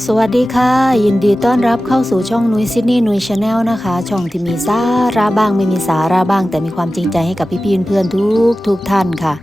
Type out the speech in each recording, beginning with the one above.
สวัสดีค่ะ ยินดีต้อนรับเข้าสู่ช่องนุ้ยซิดนีย์นุ้ยชาแนลนะคะ ช่องที่มีสาระบ้างไม่มีสาระบ้าง แต่มีความจริงใจให้กับพี่ๆเพื่อนทุกทุกท่านค่ะ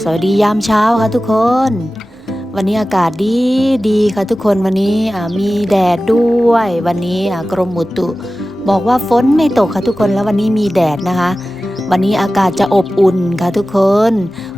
สวัสดียามเช้าค่ะทุกคน วันนี้อากาศดีดีค่ะทุกคนวันนี้มีแดดด้วย วันนี้กรมอุตุ บอกว่าฝนไม่ตกค่ะทุกคนแล้ววันนี้มีแดดนะคะ วันนี้อากาศจะอบอุ่นค่ะทุกคน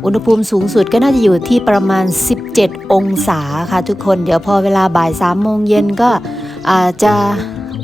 อุณหภูมิสูงสุดก็น่าจะอยู่ที่ประมาณ 17 องศาค่ะทุกคน เดี๋ยวพอเวลาบ่าย3โมงเย็นก็อาจจะ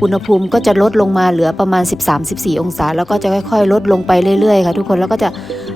อุณหภูมิก็จะลดลงมาเหลือประมาณ 13-14 องศา แล้วก็จะค่อยๆ ลดลงไปเรื่อยๆ ค่ะทุกคน แล้วก็จะ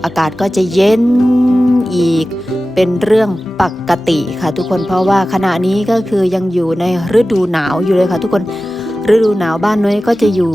อากาศก็จะเย็นอีกเป็นเรื่องปกติค่ะทุกคน เพราะว่าขณะนี้ก็คือยังอยู่ในฤดูหนาวอยู่เลยค่ะทุกคน ฤดูหนาวบ้านนุ้ยก็จะอยู่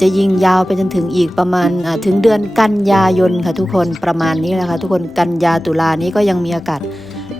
จะยิงยาวไปจนถึงอีกประมาณถึงเดือนกันยายนค่ะทุกคนประมาณนี้แหละค่ะทุกคนกันยาตุลานี้ก็ยังมีอากาศ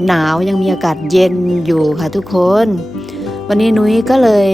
หนาวยังมีอากาศเย็นอยู่ค่ะทุกคน วันนี้นุ้ยก็เลย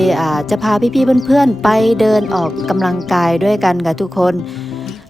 จะพาพี่ๆเพื่อนๆไปเดินออกกำลังกายด้วยกันค่ะทุกคน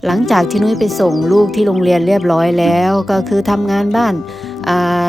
หลังจากที่นุ้ยไปส่งลูกที่โรงเรียนเรียบร้อยแล้ว ก็คือทำงานบ้าน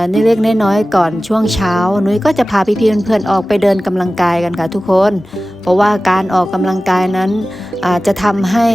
เล็กๆน้อยๆก่อนช่วงเช้านุ้ยก็จะพาพี่ๆเพื่อนๆออกไปเดินกำลังกายกันค่ะทุกคน เพราะว่าการออกกำลังกายนั้นจะทำให้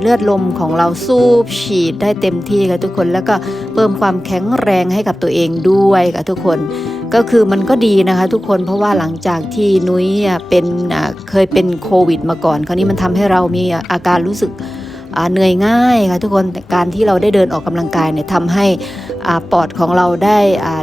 เลือดลมของเราสูบฉีดได้เต็มที่ค่ะทุกคน แล้วก็เพิ่มความแข็งแรงให้กับตัวเองด้วยค่ะทุกคนก็คือมันก็ดีนะคะทุกคนเพราะว่าหลังจากที่นุ้ยเป็นเคยเป็นโควิด มาก่อน คราวนี้มันทำให้เรามีอาการรู้สึก เหนื่อยง่ายค่ะทุกคนแต่การที่เราได้เดินออกกำลังกายเนี่ยทำให้ปอดของเราได้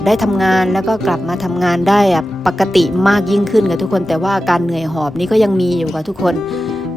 ได้ทำงานแล้วก็กลับมาทำงานได้ปกติมากยิ่งขึ้นค่ะทุกคน แต่ว่าการเหนื่อยหอบนี้ก็ยังมีอยู่ค่ะทุกคน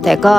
แต่ก็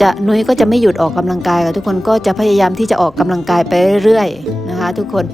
จะนุ้ยก็จะไม่หยุดออกกำลังกายค่ะทุกคนก็จะพยายามที่จะออกกำลังกายไปเรื่อยๆนะคะ ทุกคน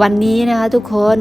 วันนี้นะคะทุกคน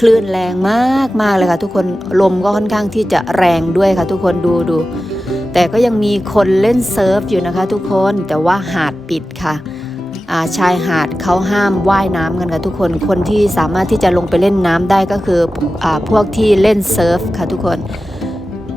คลื่นแรงมากมากเลยค่ะ ทุกคนลมก็ค่อนข้างที่จะแรงด้วยค่ะ ทุกคนดูดู แต่ก็ยังมีคนเล่นเซิร์ฟอยู่นะคะ ทุกคนแต่ว่าหาดปิดค่ะาชายหาดเขาห้ามว่ายน้ำกันค่ะทุกคนคนที่สามารถที่จะลงไปเล่นน้ำได้ก็คืออพวกที่เล่นเซิร์ฟค่ะทุกคน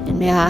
เห็นไหมคะ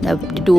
เดี๋ยวดู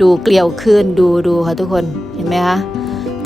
ดูเกลียวขึ้นดูดูค่ะทุกคนเห็นไหมคะ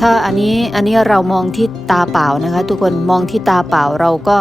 ถ้าอันนี้อันนี้เรามองที่ตาเปล่านะคะ ทุกคนมองที่ตาเปล่าเราก็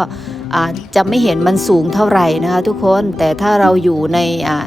จจะไม่เห็นมันสูงเท่าไหร่นะคะ ทุกคนแต่ถ้าเราอยู่ในอ่า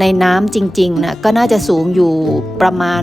ในน้ำจริงๆนะก็น่าจะสูงอยู่ประมาณ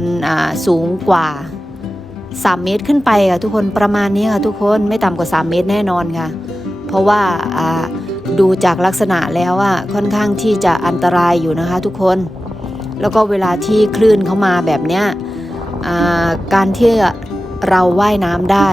สูงกว่า 3 เมตรขึ้นไปค่ะทุกคนประมาณนี้ค่ะทุกคนไม่ต่ำกว่า 3 เมตรแน่นอนค่ะ เพราะว่าดูจากลักษณะแล้วอะค่อนข้างที่จะอันตรายอยู่นะคะทุกคน แล้วก็เวลาที่คลื่นเข้ามาแบบเนี้ยการที่เราว่ายน้ำได้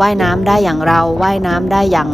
ว่ายน้ำได้อย่างเราว่ายน้ำได้อย่าง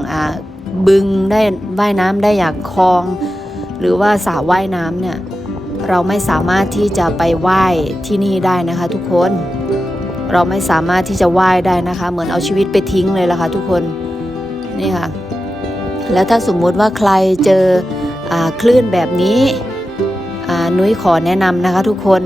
บึงได้ว่ายน้ำได้อย่างคลอง หรือว่าสระว่ายน้ำเนี่ยเราไม่สามารถที่จะไปว่ายที่นี่ได้นะคะ ทุกคน เราไม่สามารถที่จะว่ายได้นะคะ เหมือนเอาชีวิตไปทิ้งเลยล่ะค่ะทุกคนนี่ค่ะ แล้วถ้าสมมุติว่าใครเจออคลื่นแบบนี้นุ้ยขอแนะนำนะคะ ทุกคน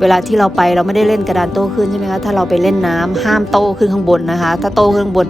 เวลาที่เราไปเราไม่ได้เล่นกระดานโต้ขึ้นใช่ไหมคะถ้าเราไปเล่นน้ำห้ามโต้ขึ้นข้างบนนะคะ ถ้าโต้ขึ้นข้างบน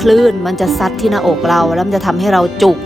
คลื่นมันจะซัดที่หน้าอกเรา แล้วมันจะทำให้เราจุก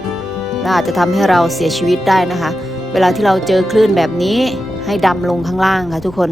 และอาจจะทำให้เราเสียชีวิตได้นะคะ เวลาที่เราเจอคลื่นแบบนี้ให้ดำลงข้างล่างค่ะทุกคน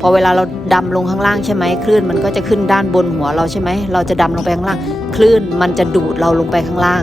พอเวลาเราดำลงข้างล่างใช่ไหมคลื่นมันก็จะขึ้นด้านบนหัวเราใช่ไหมเราจะดำลงไปข้างล่าง คลื่นมันจะดูดเราลงไปข้างล่าง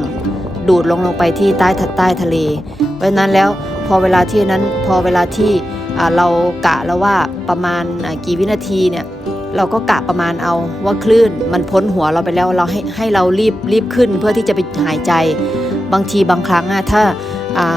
ดูดลงลงไปที่ใต้ถัดใต้ทะเล เพราะนั้นแล้วพอเวลาที่นั้นพอเวลาที่เรากะแล้วว่าประมาณกี่วินาทีเนี่ยเราก็กะประมาณเอาว่าคลื่นมันพ้นหัวเราไปแล้วเราให้ให้เรารีบรีบขึ้นเพื่อที่จะไปหายใจ บางทีบางครั้งอะถ้า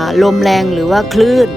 าลมแรงหรือว่าคลื่น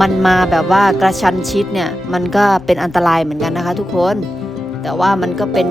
มันมาแบบว่ากระชันชิดเนี่ยมันก็เป็นอันตรายเหมือนกันนะคะทุกคน แต่ว่ามันก็เป็น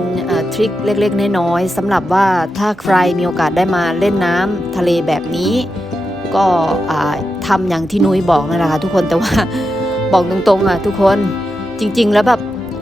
ทริคเล็กๆน้อยๆสำหรับว่าถ้าใครมีโอกาสได้มาเล่นน้ำทะเลแบบนี้ ก็ทำอย่างที่นุ้ยบอกนั่นแหละค่ะทุกคนแต่ว่าบอกตรงๆอะทุกคนจริง ๆ แล้วแบบ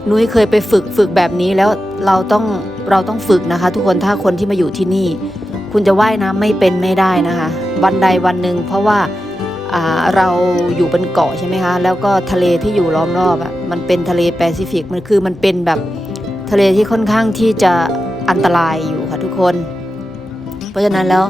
นุ้ยเคยไปฝึกฝึกแบบนี้แล้วเราต้องเราต้องฝึกนะคะ ทุกคนถ้าคนที่มาอยู่ที่นี่ คุณจะว่ายน้ำไม่เป็นไม่ได้นะคะ วันใดวันหนึ่งเพราะว่าเราอยู่บนเกาะใช่ไหมคะ แล้วก็ทะเลที่อยู่ล้อมรอบอะมันเป็นทะเลแปซิฟิกมันคือมันเป็นแบบทะเลที่ค่อนข้างที่จะอันตรายอยู่ค่ะทุกคน เพราะฉะนั้นแล้ว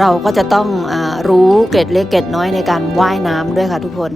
เราก็จะต้องอรู้เกร็ดเล็กเกร็ดน้อยในการว่ายน้ำด้วยค่ะทุกคน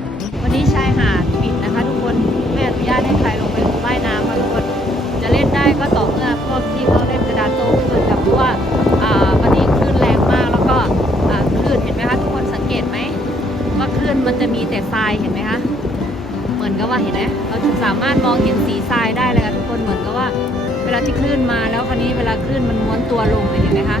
มันม้วนตัวลงเห็นไหมคะ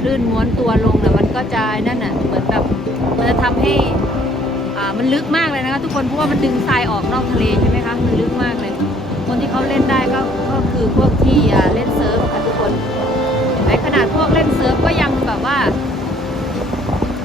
คลื่นม้วนตัวลงน่ะมันก็จะนั่นน่ะเหมือนแบบมันจะทำให้อ่ามันลึกมากเลยนะคะ ทุกคนเพราะว่ามันดึงทรายออกนอกทะเลใช่ไหมคะมันลึกมากเลย คนที่เขาเล่นได้ก็ก็คือพวกที่อ่าเล่นเซิร์ฟค่ะทุกคนเห็นไหมขนาดพวกเล่นเซิร์ฟก็ยังแบบว่า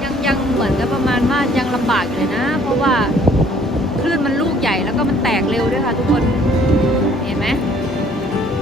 ยังยังเหมือนกับประมาณว่ายังลำบากอยู่เลยนะ เพราะว่าคลื่นมันลูกใหญ่แล้วก็มันแตกเร็วด้วยค่ะ ทุกคนเห็นไหม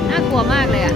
น่ากลัวมากเลยอะ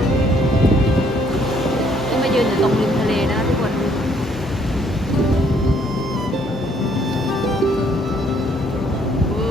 มายืนอยู่ตรงริมทะเลนะคะทุกคนโอ้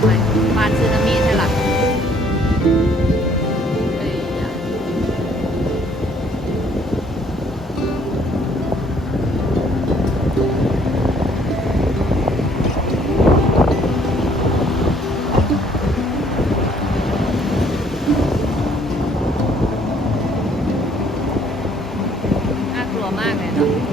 ไปปานสึนามิใช่หรอ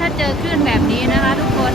ถ้าเจอคลื่นแบบนี้นะคะ ทุกคน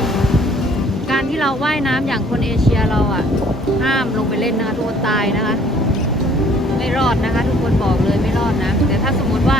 การที่เราว่ายน้ำอย่างคนเอเชียเราอะห้ามลงไปเล่นนะคะทุกคนตายนะคะ ไม่รอดนะคะ ทุกคนบอกเลยไม่รอดนะ แต่ถ้าสมมุติว่า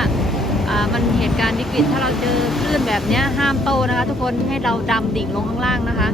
อ่ามันเหตุการณ์วิกฤตถ้าเราเจอคลื่นแบบนี้ห้ามโตนะคะ ทุกคนให้เราดำดิ่งลงข้างล่างนะคะ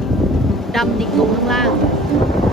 ดำดิ่งลงข้างล่าง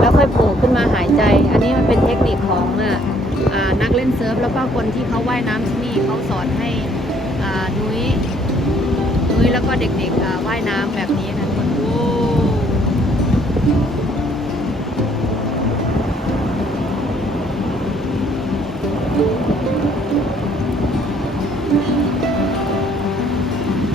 แล้วค่อยโผล่ขึ้นมาหายใจ อันนี้มันเป็นเทคนิคของอะอ่านักเล่นเซิร์ฟแล้วก็คนที่เขาว่ายน้ำที่นี่เขาสอนให้นุ้ย นุ้ยแล้วก็เด็กๆว่ายน้ำแบบนี้นะคนโอ้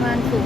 ประมาณสู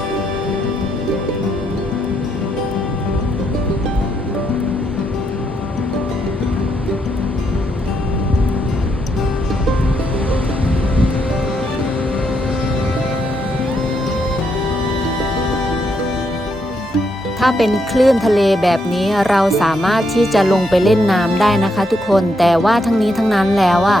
ถ้าเป็นคลื่นทะเลแบบนี้เราสามารถที่จะลงไปเล่นน้ำได้นะคะทุกคนแต่ว่าทั้งนี้ทั้งนั้นแล้วอะ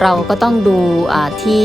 เราก็ต้องดูที่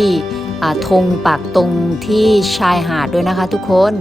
ธงปักตรงที่ชายหาดด้วยนะคะทุกคน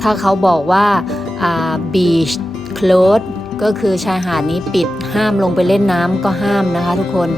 ถ้าเขาบอกว่า beach closed ก็คือชายหาดนี้ปิดห้ามลงไปเล่นน้ำก็ห้ามนะคะทุกคน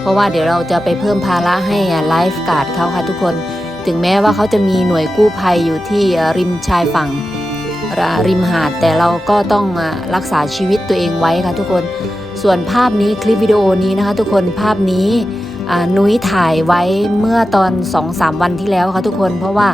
เพราะว่าเดี๋ยวเราจะไปเพิ่มภาระให้ไลฟ์การ์ดเขาค่ะทุกคน ถึงแม้ว่าเขาจะมีหน่วยกู้ภัยอยู่ที่ริมชายฝั่ง ริมหาดแต่เราก็ต้องอ่ารักษาชีวิตตัวเองไว้ค่ะทุกคน ส่วนภาพนี้คลิปวิดีโอนี้นะคะ ทุกคนภาพนี้นุ้ยถ่ายไว้เมื่อตอน2-3วันที่แล้วค่ะทุกคน เพราะว่า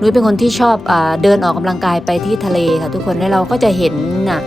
นุ้ยเป็นคนที่ชอบอเดินออกกำลังกายไปที่ทะเลค่ะทุกคนแล้วเราก็จะเห็นนะ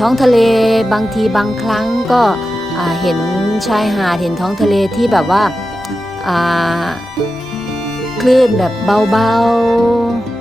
ท้องทะเลบางทีบางครั้งก็เห็นชายหาดเห็นท้องทะเลที่แบบว่าอ่าคลื่นแบบเบาๆ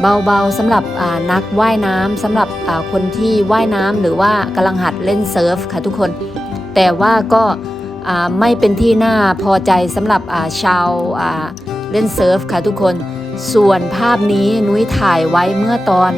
เบาๆสำหรับนักว่ายน้ำสำหรับคนที่ว่ายน้ำหรือว่ากำลังหัดเล่นเซิร์ฟค่ะทุกคน แต่ว่าก็ไม่เป็นที่น่าพอใจสำหรับชาวาเล่นเซิร์ฟค่ะทุกคน ส่วนภาพนี้นุ้ยถ่ายไว้เมื่อตอน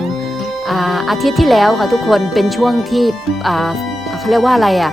อาอาทิตย์ที่แล้วค่ะทุกคนเป็นช่วงที่เขาเรียกว่าอะไรอะ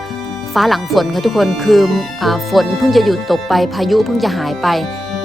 ฟ้าหลังฝนค่ะทุกคนคืออฝนเพิ่งจะหยุดตกไปพายุเพิ่งจะหายไป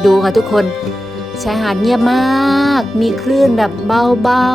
ดูค่ะทุกคน ชายหาดเงียบมาก มีคลื่นแบบเบา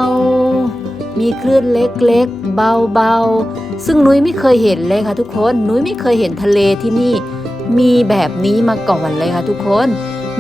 ๆ มีคลื่นเล็กๆ เบาๆ ซึ่งนุ้ยไม่เคยเห็นเลยค่ะทุกคน นุ้ยไม่เคยเห็นทะเลที่นี่มีแบบนี้มาก่อนเลยค่ะทุกคน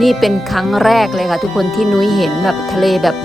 นี่เป็นครั้งแรกเลยค่ะทุกคนที่นุ้ยเห็นแบบทะเลแบบ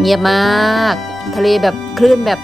เงียบมาก ทะเลแบบคลื่นแบบ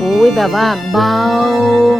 อุ้ยแบบว่าเบา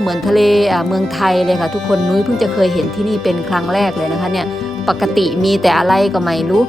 เหมือนทะเลอ่าเมืองไทยเลยค่ะ ทุกคนนุ้ยเพิ่งจะเคยเห็นที่นี่เป็นครั้งแรกเลยนะคะเนี่ย ปกติมีแต่อะไรก็ไม่รู้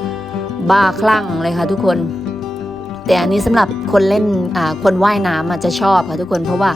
บ้าคลั่งเลยค่ะทุกคน แต่อันนี้สำหรับคนเล่นคนว่ายน้ำอาจจะชอบค่ะทุกคนเพราะว่า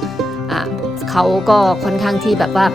เขาก็ค่อนข้างที่แบบว่า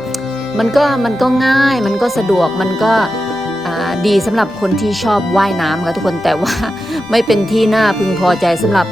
มันก็มันก็ง่ายมันก็สะดวกมันก็ดีสำหรับคนที่ชอบว่ายน้ำค่ะทุกคนแต่ว่าไม่เป็นที่น่าพึงพอใจสำหรับ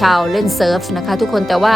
ชาวเล่นเซิร์ฟนะคะทุกคนแต่ว่า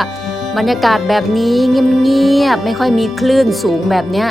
บรรยากาศแบบนี้เงียบๆไม่ค่อยมีคลื่นสูงแบบเนี้ย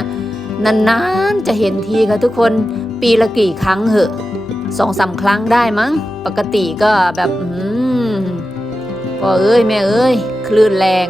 นานๆจะเห็นทีค่ะทุกคนปีละกี่ครั้งเหอะ สองสามครั้งได้มั้ง ปกติก็แบบพ่อเอ้ยแม่เอ้ย คลื่นแรง